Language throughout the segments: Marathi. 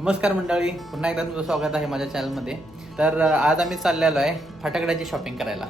नमस्कार मंडळी पुन्हा एकदा तुमचं स्वागत आहे माझ्या चॅनलमध्ये तर आज आम्ही चाललेलो आहे फटाकड्याची शॉपिंग करायला.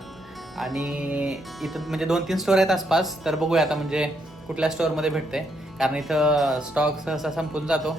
आणि इथं म्हणजे दोन तीन स्टोर आहेत आसपास तर बघूया आता म्हणजे कुठल्या स्टोअरमध्ये भेटते. कारण इथं स्टॉक सहसा संपून जातो.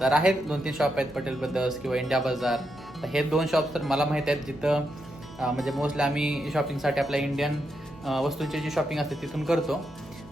तर आहेत दोन तीन शॉप आहेत पटेल ब्रदर्स किंवा इंडिया बाजार तर हे दोन शॉप तर मला माहीत आहेत जिथं म्हणजे मोस्टली आम्ही शॉपिंगसाठी आपल्या इंडियन वस्तूंची जी शॉपिंग असते तिथून करतो.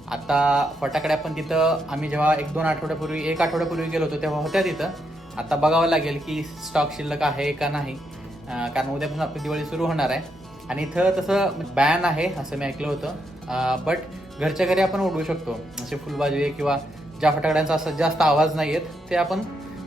आता फटाकड्या पण तिथं आम्ही जेव्हा एक दोन आठवड्यापूर्वी एक आठवड्यापूर्वी गेलो होतो तेव्हा होत्या तिथं. आता बघावं लागेल की स्टॉक शिल्लक आहे का नाही. कारण उद्यापासून आपली दिवाळी सुरू होणार आहे. आणि इथं तसं बॅन आहे असं मी ऐकलं होतं. बट घरच्या घरी आपण उडवू शकतो. असे फुलबाजी किंवा ज्या फटाकड्यांचा असं जास्त आवाज नाही येत ते आपण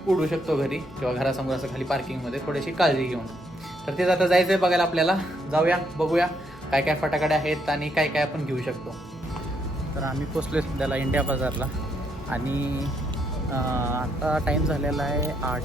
उडवू शकतो घरी. किंवा घरासमोर असं खाली पार्किंगमध्ये थोडीशी काळजी घेऊन. तर तेच आता जायचं आहे बघायला आपल्याला. जाऊया बघूया काय काय फटाकडे आहेत आणि काय काय आपण घेऊ शकतो. तर आम्ही पोचलो सध्याला इंडिया बाजारला. आणि आता टाईम झालेला आहे आठ.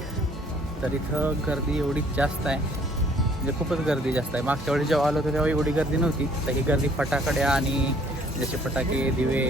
तर इथं गर्दी एवढी जास्त आहे. म्हणजे खूपच गर्दी जास्त आहे. मागच्या वेळी जेव्हा आलो होतो तेव्हा एवढी गर्दी नव्हती. तर ही गर्दी फटाकड्या आणि जसे फटाके दिवे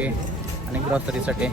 आणि ग्रॉसरीसाठी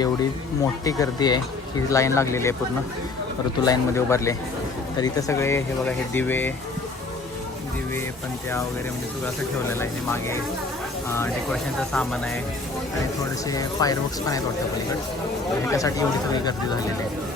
एवढी मोठी गर्दी आहे. ही लाईन लागलेली आहे पूर्ण. ऋतू लाईनमध्ये उभारले तर इथं सगळे हे बघा हे दिवे दिवे पंत्या वगैरे म्हणजे सगळं असं ठेवलेलं आहे. मागे डेकोरेशनचं सामान आहे. आणि थोडेसे फायरवर्क्स पण आहेत वाटतं पलीकडे. त्यासाठी एवढी सगळी गर्दी झालेली आहे.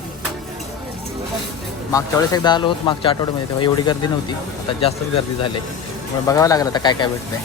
मागच्या वेळेस एकदा आलो होतो मागच्या आठवड्यामध्ये तेव्हा एवढी गर्दी नव्हती. आता जास्तच गर्दी झाली त्यामुळे बघावं लागलं आता काय काय भेटतंय.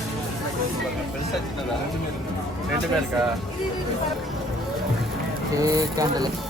हे कॅन्डल आहे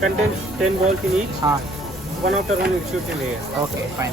contains 10 balls in each. हां. In the air. Okay fine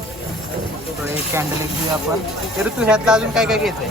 तर एक कॅन्डल घेऊया आपण. ते ऋतू ह्यातलं अजून काय काय घ्यायचं आहे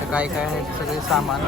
तर काय काय आहे सगळे सामान?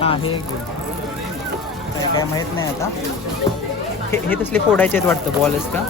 हां हे घेऊ. काय काय माहीत नाही आता. हे हे तसले फोडायचे आहेत वाटतं बॉलच का?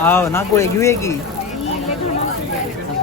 हो ना गोळे घेऊया की?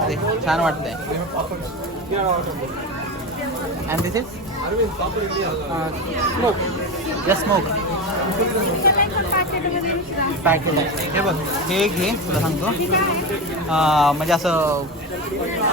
ते छान वाटतंय. अँड दिस इज स्मोक या स्मोक पॅकेट हे बघ हे घे तुला सांगतो. म्हणजे असं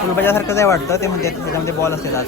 फुलबाजासारखं आहे वाटतं ते म्हणजे त्याच्यामध्ये बॉल असेल आज.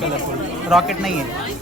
कलरफुल रॉकेट नाही आहे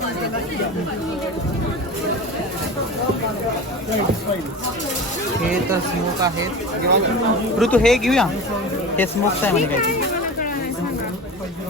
हे तर स्मोक आहेत. ऋतू हे घेऊया. हे स्मोक्स आहे म्हणजे काही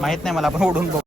माहीत नाही मला आपण ओढून बघू.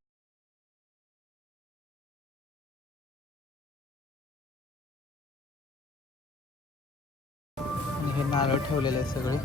आणि हे नारळ ठेवलेले आहे सगळे.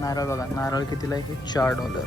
नारळ बघा नारळ कितीला आहे? हे चार डॉलर.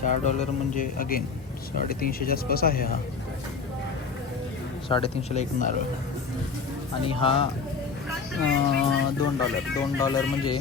चार डॉलर म्हणजे अगेन साडेतीनशेच्या आसपास आहे हा. साडेतीनशेला एक नारळ. आणि हा दोन डॉलर. दोन डॉलर म्हणजे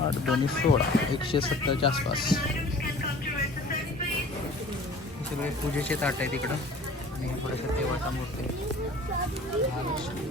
आठ दोन्ही सोळा. एकशे सत्तरच्या आसपास. सगळे पूजेचे ताट आहे तिकडं आणि थोडेसे देवाचा मूर्ती महालक्ष्मी.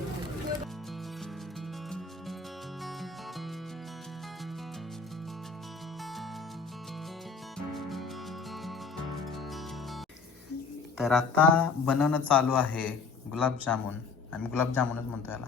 तर आता बनवणं चालू आहे गुलाबजामुन. आम्ही गुलाबजामुनच म्हणतो याला.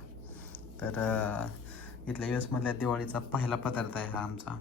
तर इथल्या यू एसमधल्या दिवाळीचा पहिला पदार्थ आहे हा आमचा.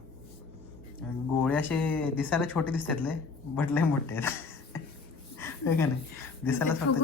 गोळे असे दिसायला छोटे दिसतात लय बट लय मोठे आहेत. का नाही? दिसायला छोटे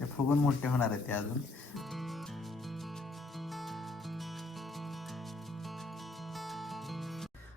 ते फुगून मोठे होणार आहेत ते अजून.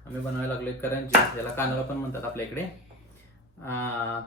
आम्ही बनवायला लागलोय करंजी ज्याला कानोला पण म्हणतात आपल्या इकडे.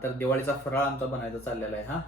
तर दिवाळीचा फराळ आमचा बनायचा चाललेला आहे हा.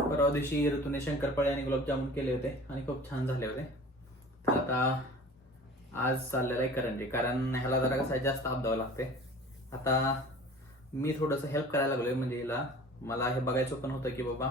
परवा दिवशी ऋतूने शंकरपाळे आणि गुलाबजामुन केले होते आणि खूप छान झाले होते. तर आता आज चाललेला आहे करंजी कारण ह्याला जरा कसं जास्त आप द्यावं लागते. आता मी थोडंसं हेल्प करायला लागलोय म्हणजे हिला मला हे बघायचं पण होतं की बाबा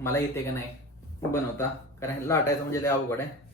मला येते का नाही बनवता कारण लाटायचं म्हणजे लय अवघड आहे.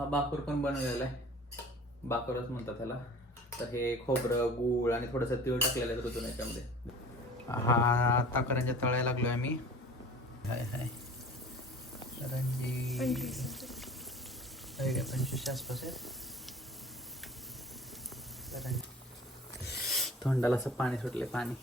हा बाकूर पण बनवलेला आहे. बाकूरच म्हणतात त्याला. तर हे खोबरं गूळ आणि थोडंसं तिळ टाकलेलं आहे ऋतून याच्यामध्ये. हा आता करंजा तळायला लागलोय आम्ही. हाय हाय. करंजी. आहे पंचवीसच्या आसपास आहे. तोंडाला असं पाणी सुटले पाणी.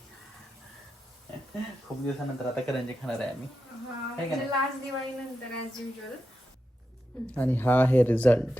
खूप दिवसानंतर आता करंजी खाणार आहे आम्ही. आहे? लास्ट दिवाळी नंतर ऍज युजल आणि हा आहे रिझल्ट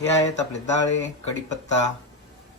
हे आहेत आपले डाळे कढीपत्ता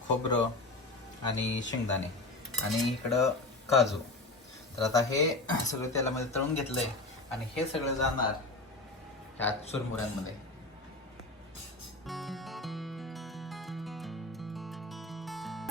खोबरं आणि शेंगदाणे. आणि इकडं काजू. तर आता हे सगळं तेलामध्ये तळून घेतलंय आणि हे सगळं जाणार ह्या चुरमुऱ्यांमध्ये.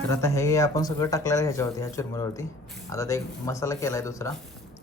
तर आता हे आपण सगळं टाकलेलं ह्याच्यावरती ह्या चुरमुऱ्यावरती. आता ते मसाला केलाय दुसरा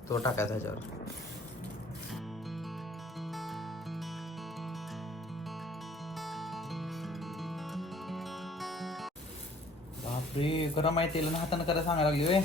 तो टाकायचा ह्याच्यावर. बापरे करा आहे तेल हातानं करा सांगायला लागली वे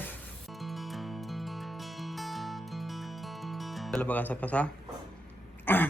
चला बघा असा कसा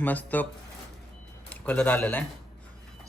मस्त कलर आलेला आहे.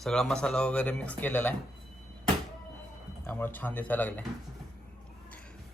सगळा मसाला वगैरे मिक्स केलेला आहे. त्यामुळे छान दिसायला लागले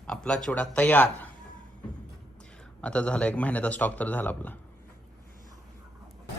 आपला चिवडा तयार. आता झाला एक महिन्याचा स्टॉक तर झाला आपला.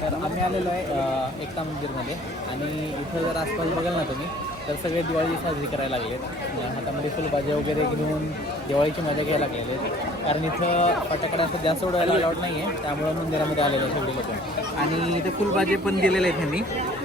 तर आम्ही आलेलो आहे एकता मंदिरमध्ये. आणि इथं जर आसपास बघाल ना तुम्ही? तर सगळे दिवाळी साजरी करायला लागलेत. म्हणजे हातामध्ये फुलभाज्या वगैरे घेऊन दिवाळीची मजा घ्यायला लागलेली. आहेत कारण इथं फटाकडे असं जास्त उडवायला अलाउड नाही आहे त्यामुळे मंदिरामध्ये आलेले आहेत सगळे लोक. आणि इथे फुलभाजे पण दिलेले आहेत त्यांनी.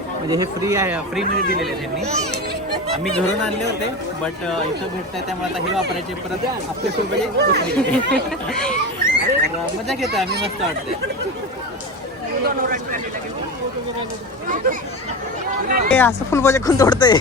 म्हणजे हे फ्री आहे फ्रीमध्ये दिलेले आहेत त्यांनी. आम्ही घरून आणले होते बट इथं भेटत आहे त्यामुळे आता हे वापरायचे. परत आपले फुलभाजे मजा घेतो आम्ही मस्त वाटते हे असं फुलभाजे कोण तोडतंय?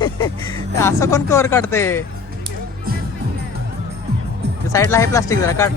हे असं कोण कवर काढतंय? ते साईडला आहे प्लास्टिक जरा काढ.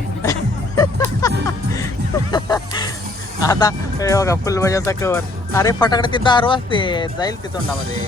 आता हे बघा फुलभाज्याचा कवर अरे फटाकडे ते दारू असते. जाईल ते तोंडामध्ये.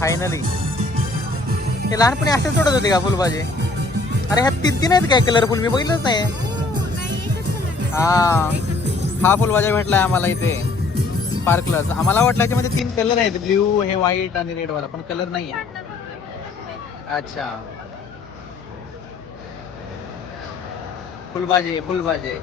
फायनली हे लहानपणी असेच तोडत होते का फुलभाजे अरे ह्या तीन तीन आहेत काय कलरफुल मी बघितलंच नाही. हा. हा फुलबाजा भेटलाय आम्हाला इथे. स्पार्कलर्स आम्हाला वाटलं याच्यामध्ये तीन कलर आहेत. ब्ल्यू हे व्हाईट आणि रेड वाला पण कलर नाही आहे अच्छा. फुलबाजे फुलबाजे.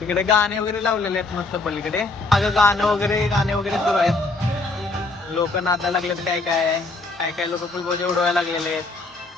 तिकडे गाणे वगैरे लावलेले आहेत मस्त पलीकडे. अगं गाणं वगैरे गाणे वगैरे सुरू आहेत. लोक नाचायला लागले काय काय. काय काय लोक फुलभाजे उडवायला लागलेले आहेत.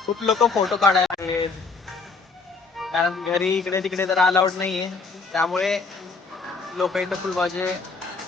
खूप लोक फोटो काढायला लागलेत. कारण घरी इकडे तिकडे तर अलाउड आहे त्यामुळे लोक इथं फुलभाजे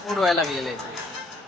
उडवायला लागलेले आहेत.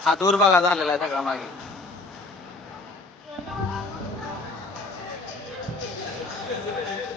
हा दूर बघा झालेला आहे सगळा मागे.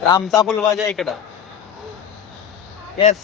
रामचा फुलबाजा इकडं. येस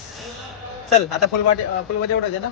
चल आता फुलभाजे फुलबाजे उडायचे ना?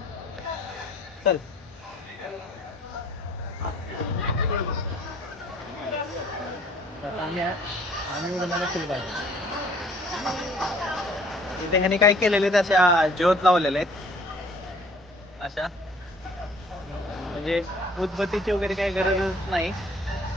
चल. आम्ही आम्ही उडवणार फुलभाजा इथे ह्याने काय केलेले आहेत? अशा ज्योत लावलेल्या आहेत. अशा. म्हणजे उदबत्तीची वगैरे काही गरजच नाही.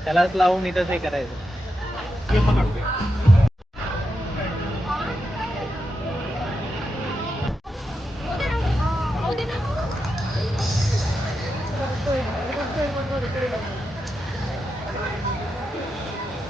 त्यालाच लावून इथंच हे करायचं.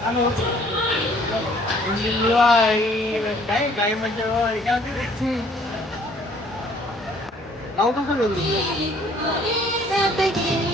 काय काय म्हणजे नाव कसं घेऊ सबके लिए हैप्पी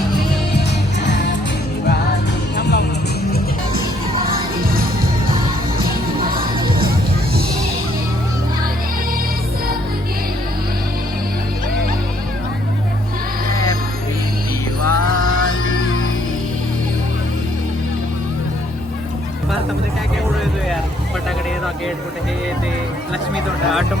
भारतामध्ये काय काय उडवतो यार? फटाकडे रॉकेट कुठे हे ते लक्ष्मी तोंड. आटम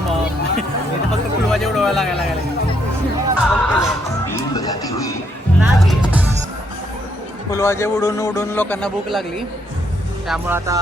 इथे फक्त फुलवाजे उडवायला लागायला लागले. फुलवाजे उडून उडून लोकांना भूक लागली. त्यामुळे आता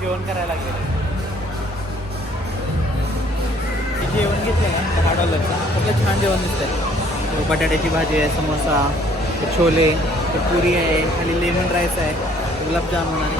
जेवण करायला लागले. जेवण घेतलं ना? डॉलरचं छान जेवण दिसतंय. बटाट्याची भाजी आहे समोसा ते छोले पुरी आहे खाली लेमन राईस आहे. गुलाबजामुन आणि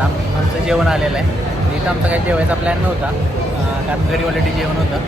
आमचं जेवण आलेलं आहे. इथं आमचा काही जेवायचा प्लॅन नव्हता. कारण घरी ऑलरेडी जेवण होतं.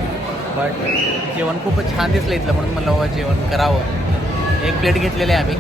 बट जेवण खूपच छान दिसलं इथलं म्हणून मला बाबा जेवण करावं. एक प्लेट घेतलेली आहे आम्ही.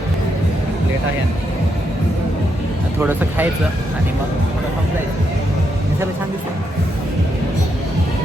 प्लेट आहे आणि थोडंसं खायचं आणि मग थोडं समजायचं सगळं छान दिसलं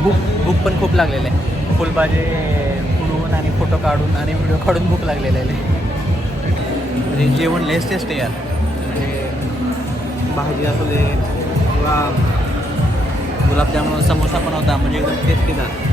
भूक भूक पण खूप लागलेलं आहे. फुलभाजे उडवून आणि फोटो काढून आणि व्हिडिओ काढून भूक लागलेले आहे. म्हणजे जेवण लेस टेस्ट आहे यार. म्हणजे भाजी असू दे किंवा गुलाबजामुन समोसा पण होता म्हणजे एकदम टेस्टी झाला.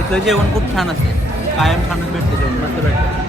इथलं जेवण खूप छान असते. कायम छानच भेटते जेवण मस्त भेटतं.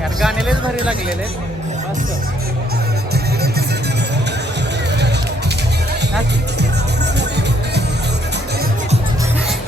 यार गाणेलेच भारी लागलेले. मस्त.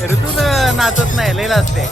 ऋतू तर नाचत नाही लैला असते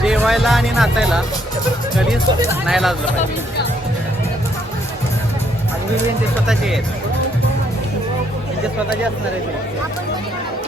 जेवायला आणि नाचायला कधीच नाही लाजलं पाहिजे. आणि स्वतःचे आहेत. त्यांचे स्वतःचे असणार आहे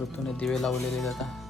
ऋतूने दिवे लावलेले जातात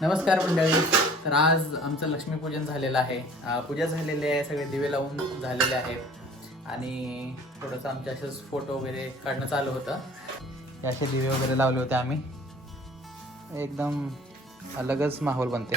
नमस्कार मंडळी. तर आज आमचं लक्ष्मीपूजन झालेलं आहे. पूजा झालेली आहे सगळे दिवे लावून झालेले आहेत. आणि थोडंसं आमचे असेच फोटो वगैरे काढणं चालू होतं. असे दिवे वगैरे लावले होते आम्ही. एकदम अलगच माहोल बनते.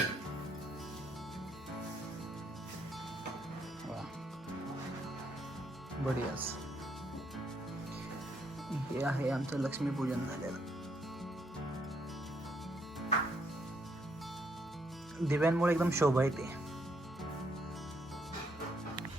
बढियास बढियाच. हे आहे आमचं लक्ष्मीपूजन झालेलं. दिव्यांमुळे एकदम शोभा येते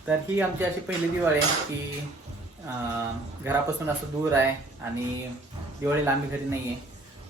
तर ही आमची अशी पहिली दिवाळी आहे की घरापासून असं दूर आहे आणि दिवाळीला आम्ही घरी नाही आहे.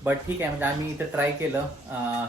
बट ठीक आहे म्हणजे आम्ही इथं ट्राय केलं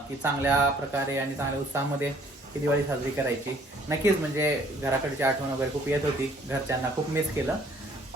की चांगल्या प्रकारे आणि चांगल्या उत्साहामध्ये ही दिवाळी साजरी करायची. नक्कीच म्हणजे घराकडची आठवण वगैरे खूप येत होती घरच्यांना खूप मिस केलं.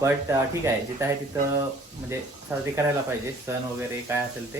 बट ठीक आहे जिथं आहे तिथं म्हणजे साजरी करायला पाहिजे सण वगैरे काय असेल ते.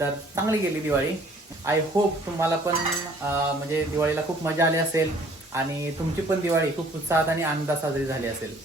तर चांगली गेली दिवाळी. आय होप तुम्हाला पण म्हणजे दिवाळीला खूप मजा आली असेल आणि तुमची पण दिवाळी खूप उत्साहात आणि आनंदात साजरी झाली असेल.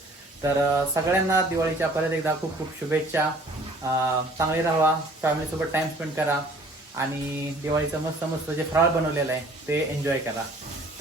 तर सगळ्यांना दिवाळीच्या परत एकदा खूप खूप शुभेच्छा. चांगले राहा फॅमिलीसोबत टाईम स्पेंड करा आणि दिवाळीचं मस्त मस्त जे फराळ बनवलेलं आहे ते एन्जॉय करा.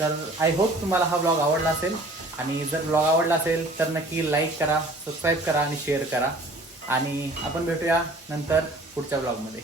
तर आय होप तुम्हाला हा ब्लॉग आवडला असेल आणि जर ब्लॉग आवडला असेल तर नक्की लाईक करा सबस्क्राईब करा आणि शेअर करा. आणि आपण भेटूया नंतर पुढच्या ब्लॉगमध्ये